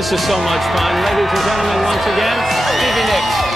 This is so much fun. Ladies and gentlemen, once again, Stevie Nicks.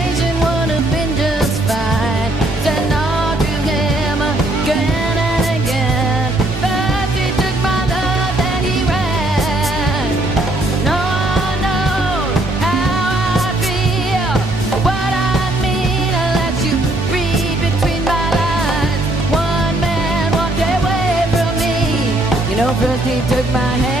he took my hand.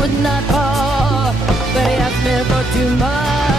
would not fall, but he asked me for too much.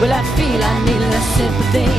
Well, I feel I need less sympathy.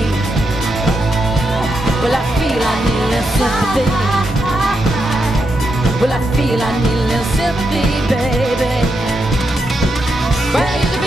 Well, I feel I need less sympathy. Well, I feel I need less sympathy, baby. Well,